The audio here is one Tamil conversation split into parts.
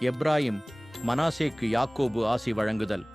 எப்ராயிம் மனாசேக்கு யாக்கோபு ஆசி வழங்குதல்.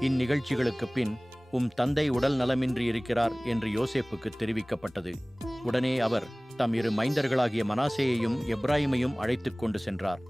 இந்நிகழ்ச்சிகளுக்கு பின் உம் தந்தை உடல் நலமின்றி இருக்கிறார் என்று யோசேப்புக்கு தெரிவிக்கப்பட்டது. உடனே அவர் தம் இரு மைந்தர்களாகிய மனாசேயையும் எப்ராஹிமையும் அழைத்துக் கொண்டு சென்றார்.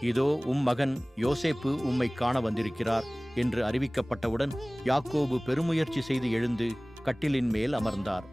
இதோ உம் மகன் யோசேப்பு உம்மை காண வந்திருக்கிறார் என்று அறிவிக்கப்பட்டவுடன் யாக்கோபு பெருமுயற்சி செய்து எழுந்து கட்டிலின் மேல் அமர்ந்தார்.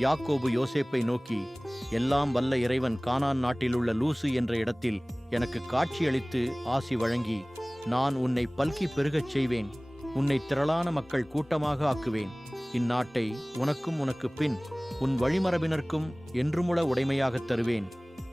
யாக்கோபு யோசேப்பை நோக்கி எல்லாம் வல்ல இறைவன் கானான் நாட்டிலுள்ள லூசு என்ற இடத்தில் எனக்கு காட்சியளித்து ஆசி வழங்கி நான் உன்னை பல்கி பெருகச் செய்வேன். உன்னை திரளான மக்கள் கூட்டமாக ஆக்குவேன். இந்நாட்டை உனக்கும் உனக்கு பின் உன் வழிமரபினருக்கும் என்றுமுள உடைமையாகத் தருவேன்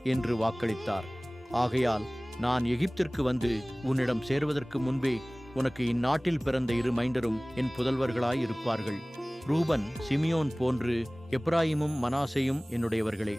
என்று வாக்களித்தார். ஆகையால் நான் எகிப்திற்கு வந்து உன்னிடம் சேர்வதற்கு முன்பே உனக்கு இந்நாட்டில் பிறந்த இரு மைண்டரும் என் புதல்வர்களாய் இருப்பார்கள் ரூபன் சிமியோன் போன்று எப்ராயிமும் மனாசையும் என்னுடையவர்களே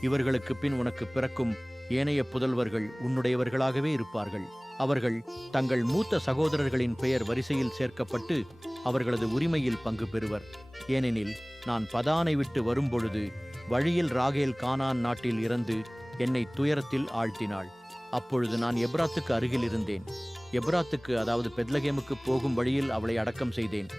இவர்களுக்கு பின் உனக்கு பிறக்கும் ஏனைய புதல்வர்கள் உன்னுடையவர்களாகவே இருப்பார்கள். அவர்கள் தங்கள் மூத்த சகோதரர்களின் பெயர் வரிசையில் சேர்க்கப்பட்டு அவர்களது உரிமையில் பங்கு பெறுவர். ஏனெனில் நான் பதானை விட்டு வரும்பொழுது வழியில் ராகேல் கானான் நாட்டில் இறந்து என்னை துயரத்தில் ஆழ்த்தினாள். அப்பொழுது நான் எப்ராத்துக்கு அருகில் இருந்தேன். எப்ராத்துக்கு அதாவது பெத்லகேமுக்கு போகும் வழியில் அவளை அடக்கம் செய்தேன்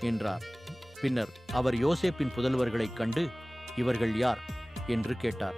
என்றார். பின்னர் அவர் யோசேப்பின் புதல்வர்களைக் கண்டு இவர்கள் யார்? என்று கேட்டார்.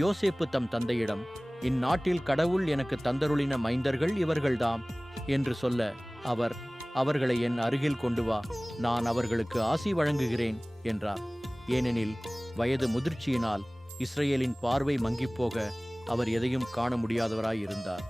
யோசேப்பு தம் தந்தையிடம் இந்நாட்டில் கடவுள் எனக்கு தந்தருளின மைந்தர்கள் இவர்கள்தாம் என்று சொல்ல அவர் அவர்களை என் அருகில் கொண்டு வா நான் அவர்களுக்கு ஆசி வழங்குகிறேன் என்றார். ஏனெனில் வயது முதிர்ச்சியினால் இஸ்ரேலின் பார்வை மங்கிப்போக அவர் எதையும் காண முடியாதவராயிருந்தார்.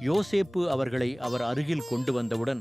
யோசேப்பு அவர்களை அவர் அருகில் கொண்டு வந்தவுடன்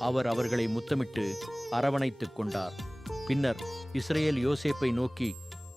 அவர் அவர்களை முத்தமிட்டு அரவணைத்துக் கொண்டார். பின்னர் இஸ்ரேல் யோசேப்பை நோக்கி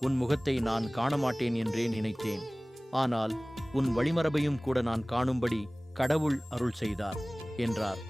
உன் முகத்தை நான் காணமாட்டேன் என்றே நினைத்தேன். ஆனால் உன் வழிமரபையும் கூட நான் காணும்படி கடவுள் அருள் செய்தார் என்றார்.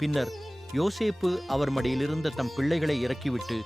பின்னர் யோசேப்பு அவர் மடியிலிருந்த தம் பிள்ளைகளை இறக்கிவிட்டு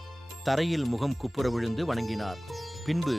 தரையில் முகம் குப்புற விழுந்து வணங்கினார். பின்பு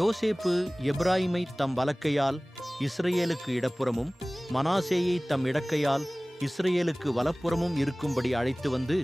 யோசேப்பு எப்ராஹிமை தம் வலக்கையால் இஸ்ரேலுக்கு இடப்புறமும் மனாசேயை தம் இடக்கையால் இஸ்ரேலுக்கு வலப்புறமும் இருக்கும்படி அழைத்து வந்து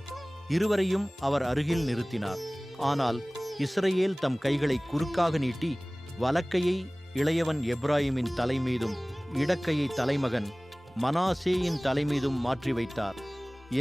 இருவரையும் அவர் அருகில் நிறுத்தினார். ஆனால் இஸ்ரேல் தம் கைகளை குறுக்காக நீட்டி வலக்கையை இளையவன் எப்ராயிமின் தலைமீதும் இடக்கையை தலைமகன் மனாசேயின் தலைமீதும் மாற்றி வைத்தார்.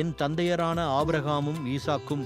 என் தந்தையரான ஆபிரகாமும் ஈசாக்கும்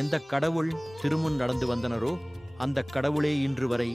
எந்த கடவுள் திருமுன் நடந்து வந்தனரோ அந்த கடவுளே இன்று வரை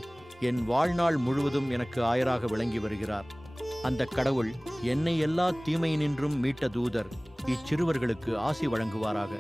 என் வாழ்நாள் முழுவதும் எனக்கு ஆயராக விளங்கி வருகிறார். அந்த கடவுள் என்னை எல்லா தீமையினின்றும் மீட்ட தூதர். இச்சிறுவர்களுக்கு ஆசி வழங்குவாராக.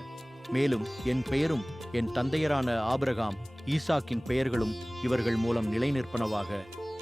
மேலும் என் பெயரும் என் தந்தையரான ஆபிரகாம் ஈசாக்கின் பெயர்களும் இவர்கள் மூலம் நிலைநிற்பனவாக.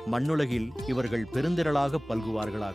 மண்ணுலகில் இவர்கள் பெருந்திரளாக பல்குவார்களாக.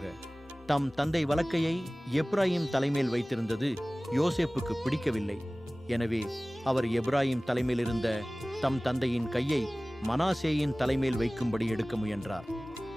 தம் தந்தை வழக்கையை எப்ராஹிம் தலைமேல் வைத்திருந்தது யோசேப்புக்கு பிடிக்கவில்லை. எனவே அவர் எப்ராஹிம் தலைமையில் இருந்த தம் தந்தையின் கையை மனாசேயின் தலைமேல் வைக்கும்படி எடுக்க முயன்றார்.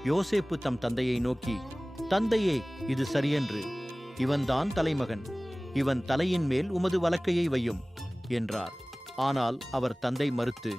யோசேப்பு தம் தந்தையை நோக்கி தந்தையே இது சரியென்று. இவன்தான் தலைமகன். இவன் தலையின் மேல் உமது வலக்கையை வையும் என்றார். ஆனால் அவர் தந்தை மறுத்து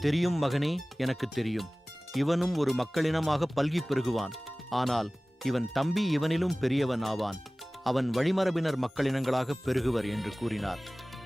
தெரியும் மகனே எனக்கு தெரியும். இவனும் ஒரு மக்களினமாக பல்கி பெருகுவான். ஆனால் இவன் தம்பி இவனிலும் பெரியவன் ஆவான். அவன் வழிமரபினர் மக்களினங்களாக பெருகுவர் என்று கூறினார்.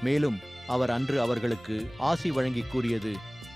மேலும் அவர் அன்று அவர்களுக்கு ஆசி வழங்கி கூறியது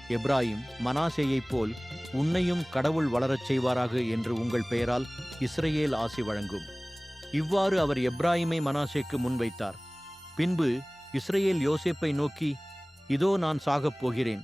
எப்ராயிம் மனாசேயைப் போல் உன்னையும் கடவுள் வளரச் செய்வாராக என்று உங்கள் பெயரால் இஸ்ரேல் ஆசி வழங்கும். இவ்வாறு அவர் எப்ராஹிமை மனாசேக்கு முன்வைத்தார். பின்பு இஸ்ரேல் யோசேப்பை நோக்கி இதோ நான் சாகப் போகிறேன்.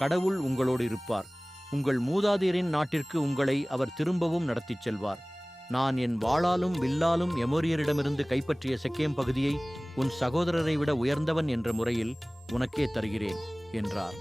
கடவுள் உங்களோடு இருப்பார். உங்கள் மூதாதையரின் நாட்டிற்கு உங்களை அவர் திரும்பவும் நடத்திச் செல்வார். நான் என் வாளாலும் வில்லாலும் எமோரியரிடமிருந்து கைப்பற்றிய செக்கேம் பகுதியை உன் சகோதரரை விட உயர்ந்தவன் என்ற முறையில் உனக்கே தருகிறேன் என்றார்.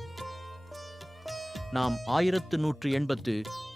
நாம் ஆயிரத்து நூற்று எண்பத்து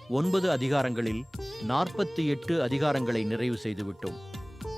ஒன்பது அதிகாரங்களில் நாற்பத்தி எட்டு அதிகாரங்களை நிறைவு செய்துவிட்டோம்.